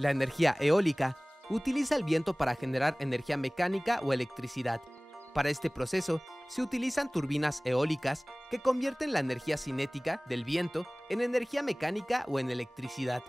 La energía eólica utiliza el viento para generar energía mecánica o electricidad. Para este proceso, se utilizan turbinas eólicas que convierten la energía cinética del viento en energía mecánica o en electricidad.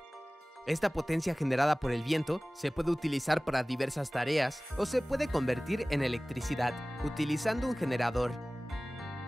Esta potencia generada por el viento se puede utilizar para diversas tareas o se puede convertir en electricidad utilizando un generador.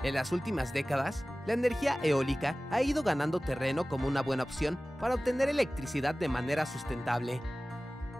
En las últimas décadas, la energía eólica ha ido ganando terreno como una buena opción para obtener electricidad de manera sustentable.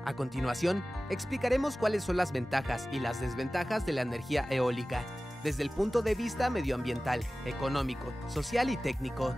A continuación, explicaremos cuáles son las ventajas y las desventajas de la energía eólica, desde el punto de vista medioambiental, económico, social y técnico.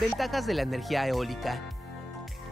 Ventajas de la energía eólica.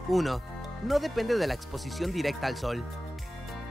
1. No depende de la exposición directa al sol.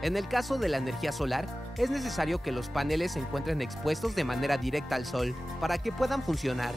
En el caso de la energía solar, es necesario que los paneles se encuentren expuestos de manera directa al sol para que puedan funcionar,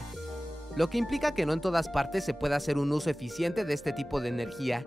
lo que implica que no en todas partes se pueda hacer un uso eficiente de este tipo de energía.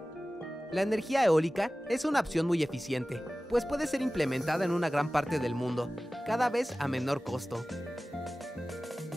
La energía eólica es una opción muy eficiente, pues puede ser implementada en una gran parte del mundo, cada vez a menor costo.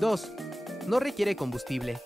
2. No requiere combustible.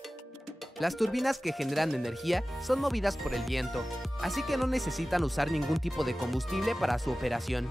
Las turbinas que generan energía son movidas por el viento, así que no necesitan usar ningún tipo de combustible para su operación.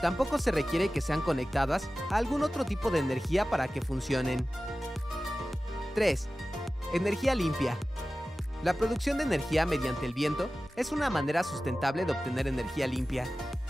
Tampoco se requiere que sean conectadas a algún otro tipo de energía para que funcionen. 3. Energía limpia. La producción de energía mediante el viento es una manera sustentable de obtener energía limpia,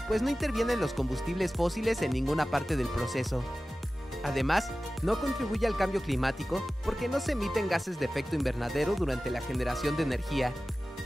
pues no intervienen los combustibles fósiles en ninguna parte del proceso. Además, no contribuye al cambio climático porque no se emiten gases de efecto invernadero durante la generación de energía,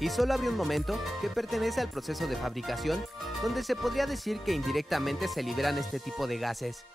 y solo habría un momento que pertenece al proceso de fabricación donde se podría decir que indirectamente se liberan este tipo de gases.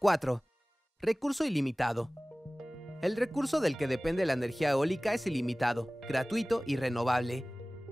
4. Recurso ilimitado. El recurso del que depende la energía eólica es ilimitado, gratuito y renovable,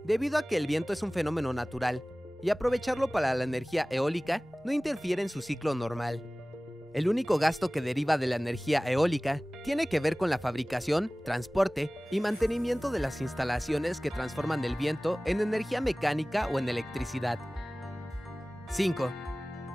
debido a que el viento es un fenómeno natural, y aprovecharlo para la energía eólica no interfiere en su ciclo normal. El único gasto que deriva de la energía eólica tiene que ver con la fabricación, transporte y mantenimiento de las instalaciones que transforman el viento en energía mecánica o en electricidad. 5.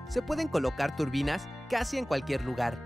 Se pueden colocar turbinas casi en cualquier lugar.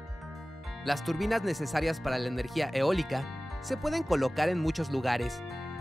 Las turbinas necesarias para la energía eólica se pueden colocar en muchos lugares,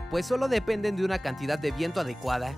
pues solo dependen de una cantidad de viento adecuada.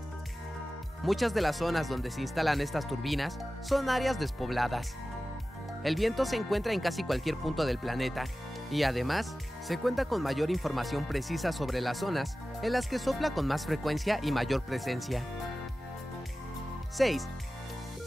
Muchas de las zonas donde se instalan estas turbinas son áreas despobladas. El viento se encuentra en casi cualquier punto del planeta y además se cuenta con mayor información precisa sobre las zonas en las que sopla con más frecuencia y mayor presencia. 6.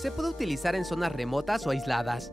Se puede utilizar en zonas remotas o aisladas.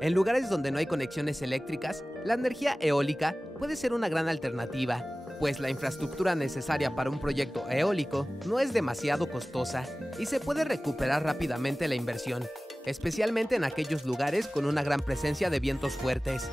En lugares donde no hay conexiones eléctricas, la energía eólica puede ser una gran alternativa, pues la infraestructura necesaria para un proyecto eólico no es demasiado costosa y se puede recuperar rápidamente la inversión, especialmente en aquellos lugares con una gran presencia de vientos fuertes.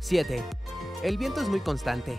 7. El viento es muy constante.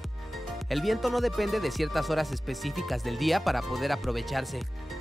El viento no depende de ciertas horas específicas del día para poder aprovecharse,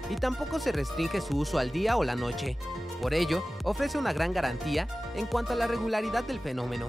y tampoco se restringe su uso al día o la noche. Por ello, ofrece una gran garantía en cuanto a la regularidad del fenómeno,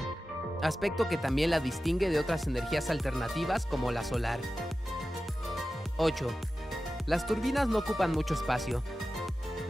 aspecto que también la distingue de otras energías alternativas como la solar. 8. Las turbinas no ocupan mucho espacio,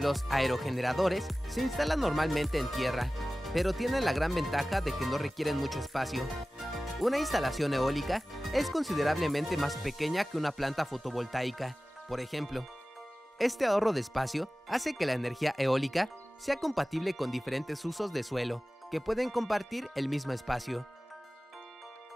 los aerogeneradores se instalan normalmente en tierra, pero tienen la gran ventaja de que no requieren mucho espacio. Una instalación eólica es considerablemente más pequeña que una planta fotovoltaica, por ejemplo. Este ahorro de espacio hace que la energía eólica sea compatible con diferentes usos de suelo, que pueden compartir el mismo espacio.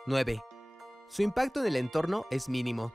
9. Su impacto en el entorno es mínimo,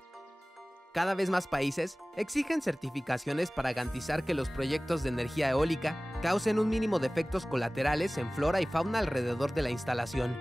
cada vez más países exigen certificaciones para garantizar que los proyectos de energía eólica causen un mínimo de efectos colaterales en flora y fauna alrededor de la instalación.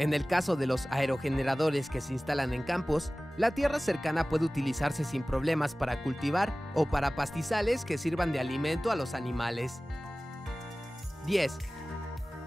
En el caso de los aerogeneradores que se instalan en campos, la tierra cercana puede utilizarse sin problemas para cultivar o para pastizales que sirvan de alimento a los animales. 10.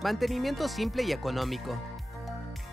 Mantenimiento simple y económico.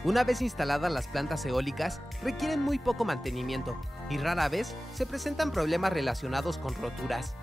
Una vez instaladas las plantas eólicas, requieren muy poco mantenimiento, y rara vez se presentan problemas relacionados con roturas.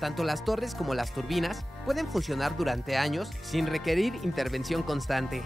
Tanto las torres como las turbinas pueden funcionar durante años sin requerir intervención constante.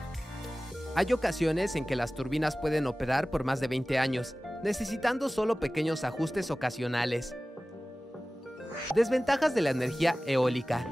Hay ocasiones en que las turbinas pueden operar por más de 20 años, necesitando solo pequeños ajustes ocasionales. Desventajas de la energía eólica.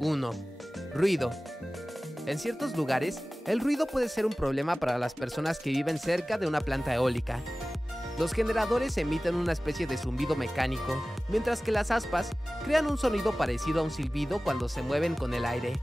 1. Ruido. En ciertos lugares, el ruido puede ser un problema para las personas que viven cerca de una planta eólica, Los generadores emiten una especie de zumbido mecánico, mientras que las aspas crean un sonido parecido a un silbido cuando se mueven con el aire.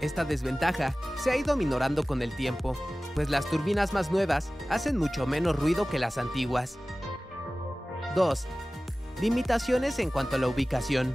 Esta desventaja se ha ido minorando con el tiempo, pues las turbinas más nuevas hacen mucho menos ruido que las antiguas. 2. Limitaciones en cuanto a la ubicación.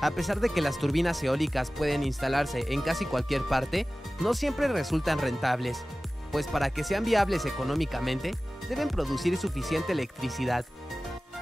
A pesar de que las turbinas eólicas pueden instalarse en casi cualquier parte, no siempre resultan rentables, pues para que sean viables económicamente, deben producir suficiente electricidad.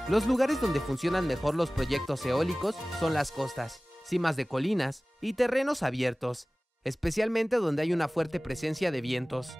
Los lugares donde funcionan mejor los proyectos eólicos son las costas, cimas de colinas y terrenos abiertos, especialmente donde hay una fuerte presencia de vientos.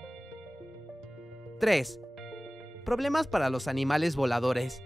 3. Problemas para los animales voladores.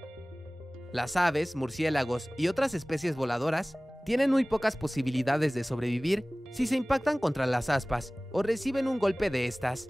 Las aves, murciélagos y otras especies voladoras tienen muy pocas posibilidades de sobrevivir si se impactan contra las aspas o reciben un golpe de estas.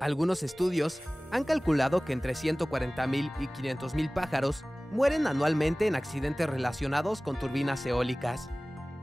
Algunos estudios han calculado que entre 140.000 y 500.000 pájaros mueren anualmente en accidentes relacionados con turbinas eólicas.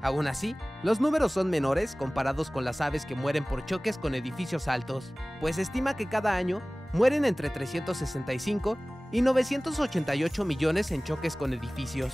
Aún así, los números son menores comparados con las aves que mueren por choques con edificios altos, pues se estima que cada año mueren entre 365 y 988 millones en choques con edificios.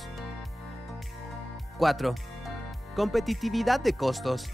4. Competitividad de costos.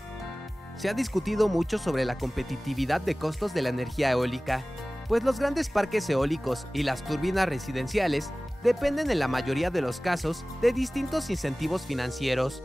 Se ha discutido mucho sobre la competitividad de costos de la energía eólica, pues los grandes parques eólicos y las turbinas residenciales dependen en la mayoría de los casos de distintos incentivos financieros.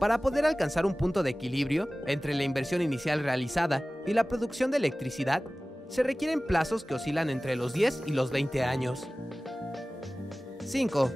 Para poder alcanzar un punto de equilibrio entre la inversión inicial realizada y la producción de electricidad, se requieren plazos que oscilan entre los 10 y los 20 años. 5.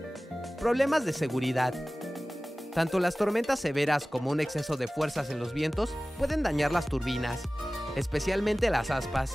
Problemas de seguridad. Tanto las tormentas severas como un exceso de fuerzas en los vientos pueden dañar las turbinas, especialmente las aspas,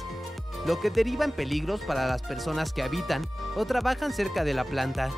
lo que deriva en peligros para las personas que habitan o trabajan cerca de la planta.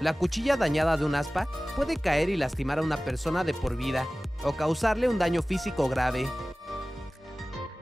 La cuchilla dañada de un aspa puede caer y lastimar a una persona de por vida o causarle un daño físico grave.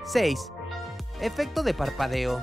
6. Efecto de parpadeo.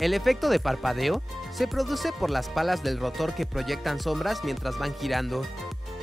El efecto de parpadeo se produce por las palas del rotor que proyectan sombras mientras van girando.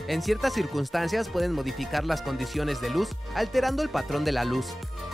En ciertas circunstancias pueden modificar las condiciones de luz alterando el patrón de la luz,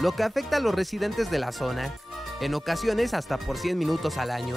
lo que afecta a los residentes de la zona, en ocasiones hasta por 100 minutos al año.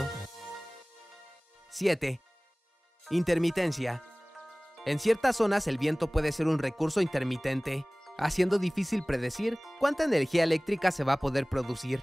7. Intermitencia. En ciertas zonas el viento puede ser un recurso intermitente, haciendo difícil predecir cuánta energía eléctrica se va a poder producir.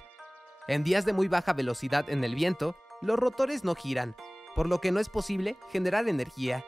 En días de muy baja velocidad en el viento, los rotores no giran, por lo que no es posible generar energía.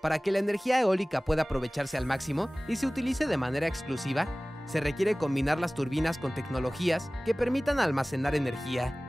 Para que la energía eólica pueda aprovecharse al máximo y se utilice de manera exclusiva, se requiere combinar las turbinas con tecnologías que permitan almacenar energía.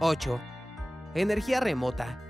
8. Energía remota.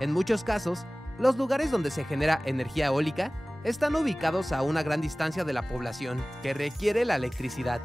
En muchos casos, los lugares donde se genera energía eólica están ubicados a una gran distancia de la población que requiere la electricidad.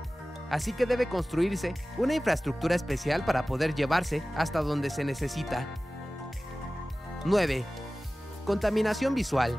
Así que debe construirse una infraestructura especial para poder llevarse hasta donde se necesita. 9. Contaminación visual.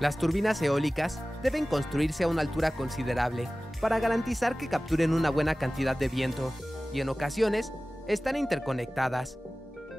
Las turbinas eólicas deben construirse a una altura considerable para garantizar que capturen una buena cantidad de viento y en ocasiones están interconectadas.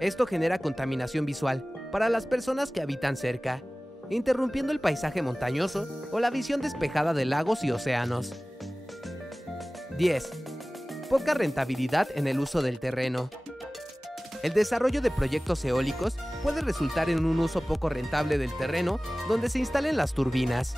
Esto genera contaminación visual para las personas que habitan cerca, interrumpiendo el paisaje montañoso o la visión despejada de lagos y océanos. 10. Poca rentabilidad en el uso del terreno. El desarrollo de proyectos eólicos puede resultar en un uso poco rentable del terreno donde se instalen las turbinas.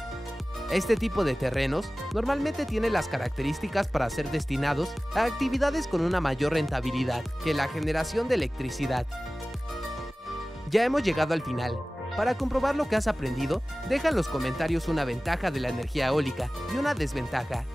Este tipo de terrenos normalmente tiene las características para ser destinados a actividades con una mayor rentabilidad que la generación de electricidad. Ya hemos llegado al final. Para comprobar lo que has aprendido, deja en los comentarios una ventaja de la energía eólica y una desventaja.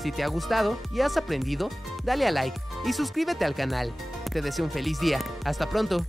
Si te ha gustado y has aprendido, dale a like y suscríbete al canal. Te deseo un feliz día. Hasta pronto.